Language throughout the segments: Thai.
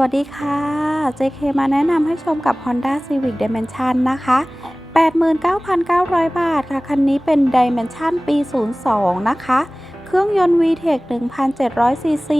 วัสดีค่ะ JK มาแนะนำให้ชมกับ Honda Civic Dimension นะคะ 89,900 บาทค่ะ คันนี้เป็น Dimension ปี 02 นะคะ เครื่องยนต์ VTEC 1,700 cc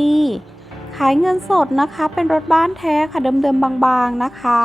ขายเงินสดนะคะ เป็นรถบ้านแท้ค่ะ เดิมๆ บางๆ นะคะ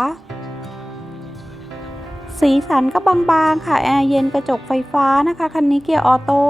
สีสันก็บางๆ ค่ะ แอร์เย็นกระจกไฟฟ้านะคะ คันนี้เกียร์ออโต้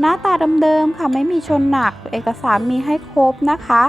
หน้าตาเดิมๆ ค่ะ ไม่มีชนหนัก เอกสารมีให้ครบนะคะ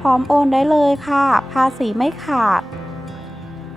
พร้อมโอนได้เลยค่ะ ภาษีไม่ขาด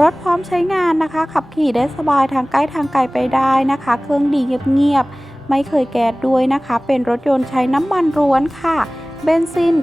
รถพร้อมใช้งานนะคะ ขับขี่ได้สบายทางใกล้ทางไกลไปได้นะคะ เครื่องดีเงียบๆไม่เคยแก๊สด้วยนะคะ เป็นรถยนต์ใช้น้ำมันร้วนค่ะเบนซิน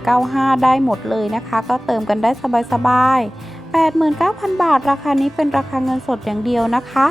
9195 ได้หมดเลยนะคะ ก็เติมกันได้สบายๆ89,000 บาท ราคานี้เป็นราคาเงินสดอย่างเดียวนะคะ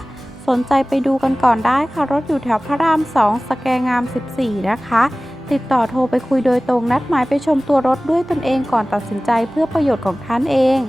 สนใจไปดูกันก่อนได้ค่ะ รถอยู่แถวพระราม 2 สแกงาม 14 นะคะ ติดต่อโทรไปคุยโดยตรงนัดหมายไปชมตัวรถด้วยตนเองก่อนตัดสินใจเพื่อประโยชน์ของท่านเอง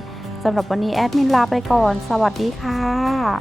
สำหรับวันนี้แอดมินลาไปก่อน สวัสดีค่ะ